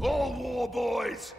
All war boys!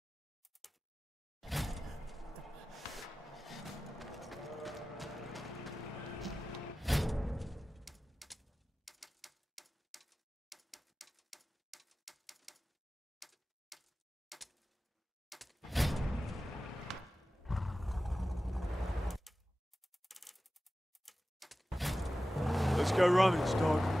Go running, Stark.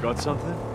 Got something?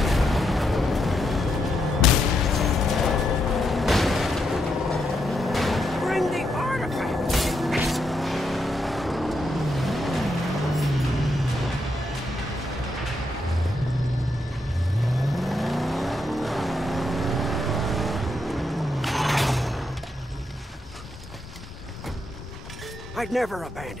I'd never abandon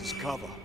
as cover.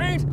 No!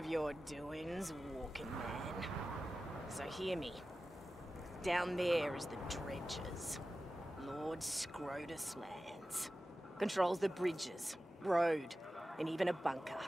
Of your doings, walking man. So hear me. Down there is the Dredgers. Lord Scrotus lands. Controls the bridges, road, and even a bunker.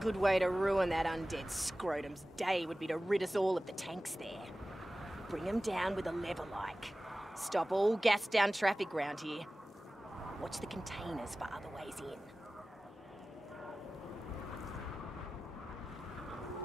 Good way to ruin that undead scrotum's day would be to rid us all of the tanks there. Bring them down with a lever like. Stop all Gastown traffic round here. Watch the containers for other ways in.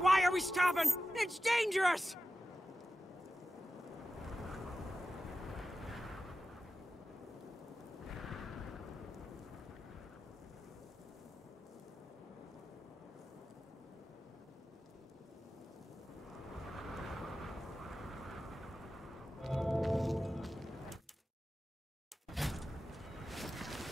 Why are we stopping? It's dangerous!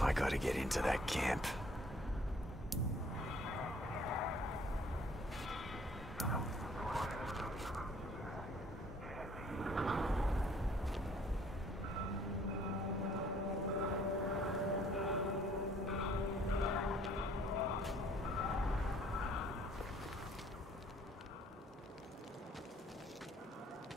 I gotta get into that camp.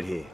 Wait here.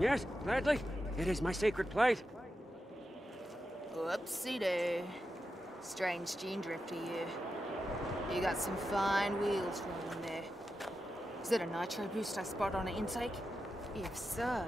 Yes, gladly. It is my sacred plate. Whoopsie doo. Strange gene drifter, you. You got some fine wheels rolling there. Is that a nitro boost I spot on an intake? If so...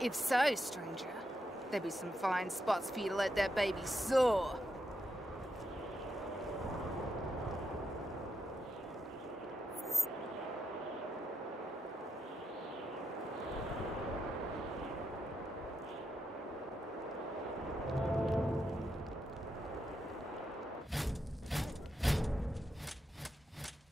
If so, stranger, there'd be some fine spots for you to let that baby soar.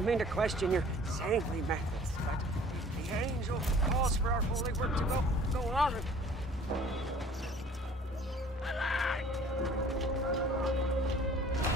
Don't mean to question your saintly methods, but the angel calls for our holy work to go go on.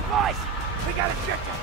Boys, we gotta a shifter.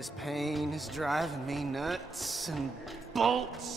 This pain is driving me nuts and bolts.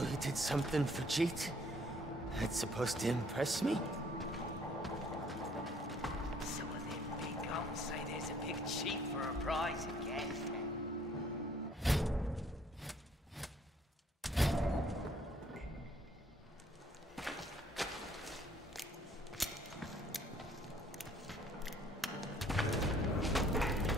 You did something for Jeit? That's supposed to impress me?